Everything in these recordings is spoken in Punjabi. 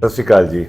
ਸਤਿ ਸ਼੍ਰੀ ਅਕਾਲ ਜੀ।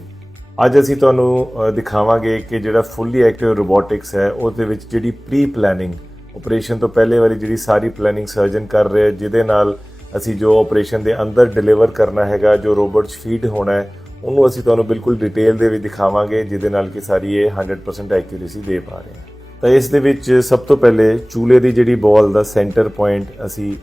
ਅੱਜ ਅਸੀਂ ਤੁਹਾਨੂੰ ਦਿਖਾਵਾਂਗੇ ਕਿ ਜਿਹੜਾ ਫੁੱਲੀ ਐਕਟਿਵ ਰੋਬੋਟਿਕਸ ਹੈ, ਉਹਦੇ ਵਿੱਚ ਜਿਹੜੀ ਪ੍ਰੀ ਪਲੈਨਿੰਗ ਆਪਰੇਸ਼ਨ ਤੋਂ ਪਹਿਲੇ ਵਾਲੀ ਜਿਹੜੀ ਸਾਰੀ ਪਲੈਨਿੰਗ ਸਰਜਨ ਕਰ ਰਿਹਾ ਹੈ ਜਿਹਦੇ ਨਾਲ ਅਸੀਂ ਜੋ ਆਪਰੇਸ਼ਨ ਦੇ ਅੰਦਰ ਡਿਲੀਵਰ ਕਰਨਾ ਹੈਗਾ, ਜੋ ਰੋਬੋਟ ਫੀਡ ਹੋਣਾ ਹੈ, ਉਹਨੂੰ ਅਸੀਂ ਤੁਹਾਨੂੰ ਬਿਲਕੁਲ ਡਿਟੇਲ ਦੇ ਵਿੱਚ ਦਿਖਾਵਾਂਗੇ, ਜਿਹਦੇ ਨਾਲ ਕਿ ਸਾਰੀ ਇਹ 100% ਐਕਿਊਰੇਸੀ ਦੇ ਪਾ ਰਹੇ ਹਾਂ ਤਾਂ ਇਸ ਦੇ ਵਿੱਚ ਸਭ ਤੋਂ ਪਹਿਲੇ ਚੂਲੇ ਦੀ ਜਿਹੜੀ ਬਾਲ ਦਾ ਸੈਂਟਰ ਪੁਆਇੰਟ ਅਸੀਂ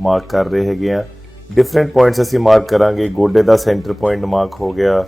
ਮਾਰਕ ਕਰ ਰਹੇ ਹੈਗੇ ਆ। ਡਿਫਰੈਂਟ ਪੁਆਇੰਟਸ ਅਸੀਂ ਮਾਰਕ ਕਰਾਂਗੇ। ਗੋਡੇ ਦਾ ਸੈਂਟਰ ਪੁਆਇੰਟ ਮਾਰਕ ਹੋ ਗਿਆ,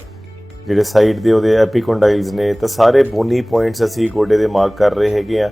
ਜਿਹੜੇ ਸਾਈਡ ਦੇ ਉਹਦੇ ਐਪੀਕੋਂਡਾਈਲਸ ਨੇ, ਤਾਂ ਸਾਰੇ ਬੋਨੀ ਪੁਆਇੰਟਸ ਅਸੀਂ ਗੋਡੇ ਦੇ ਮਾਰਕ ਕਰ ਰਹੇ ਹੈਗੇ ਆ।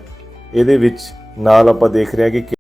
ਇਹਦੇ ਵਿੱਚ ਨਾਲ ਆਪਾਂ ਦੇਖ ਰਹੇ ਹਾਂ ਕਿ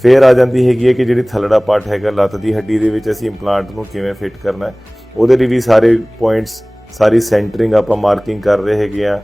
ਫੇਰ ਆ ਜਾਂਦੀ ਹੈਗੀ ਹੈ ਕਿ ਜਿਹੜੀ ਥੱਲੜਾ ਪਾਰਟ ਹੈਗਾ, ਲੱਤ ਦੀ ਹੱਡੀ ਦੇ ਵਿੱਚ ਅਸੀਂ ਇੰਪਲਾਂਟ ਨੂੰ ਕਿਵੇਂ ਫਿੱਟ ਕਰਨਾ ਹੈ, ਉਹਦੇ ਲਈ ਵੀ ਸਾਰੇ ਪੁਆਇੰਟਸ ਸਾਰੀ ਸੈਂਟਰਿੰਗ ਆਪਾਂ ਮਾਰਕਿੰਗ ਕਰ ਰਹੇ ਹੈਗੇ ਆ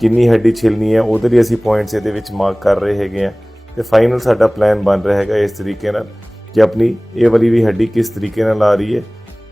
ਕਿੰਨੀ ਹੱਡੀ ਛਿਲਣੀ ਹੈ, ਉਹਦੇ ਲਈ ਅਸੀਂ ਪੁਆਇੰਟਸ ਇਹਦੇ ਵਿੱਚ ਮਾਰਕ ਕਰ ਰਹੇ ਹੈਗੇ ਆ ਤੇ ਫਾਈਨਲ ਸਾਡਾ ਪਲਾਨ ਬਣ ਰਿਹਾ ਹੈਗਾ ਇਸ ਤਰੀਕੇ ਨਾਲ ਕਿ ਆਪਣੀ ਇਹ ਵਾਲੀ ਵੀ ਹੱਡੀ ਕਿਸ ਤਰੀਕੇ ਨਾਲ ਆ ਰਹੀ ਹੈ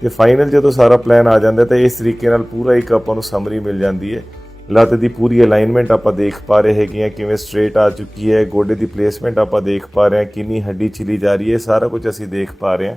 ਤੇ ਫਾਈਨਲ ਜਦੋਂ ਸਾਰਾ ਪਲਾਨ ਆ ਜਾਂਦਾ ਤਾਂ ਇਸ ਤਰੀਕੇ ਨਾਲ ਪੂਰਾ ਇੱਕ ਆਪਾਂ ਨੂੰ ਸਮਰੀ ਮਿਲ ਜਾਂਦੀ ਹੈ ਲੱਤ ਦੀ ਪੂਰੀ ਅਲਾਈਨਮੈਂਟ ਆਪਾਂ ਦੇਖ ਪਾ ਰਹੇ ਹੈਗੇ ਆ ਕਿਵੇਂ ਸਟ੍ਰੇਟ ਆ ਚੁੱਕੀ ਹੈ, ਗੋਡੇ ਦੀ ਪਲੇਸਮੈਂਟ ਆਪਾਂ ਦੇਖ ਪਾ ਰਹੇ ਹਾਂ, ਕਿੰਨੀ ਹੱਡੀ ਛਿਲੀ ਜਾ ਰਹੀ ਹੈ, ਸਾਰਾ ਕੁਝ ਅਸੀਂ ਦੇਖ ਪਾ ਰਹੇ ਹਾਂ।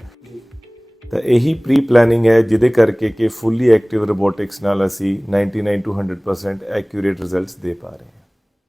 ਤਾਂ ਇਹੀ ਪ੍ਰੀ ਪਲੈਨਿੰਗ ਹੈ, ਜਿਹਦੇ ਕਰਕੇ ਕਿ ਫੁੱਲੀ ਐਕਟਿਵ ਰੋਬੋਟਿਕਸ ਨਾਲ ਅਸੀਂ 99 ਟੂ 100% ਐਕਿਊਰੇਟ ਰਿਜ਼ਲਟਸ ਦੇ ਪਾ ਰਹੇ ਹਾਂ।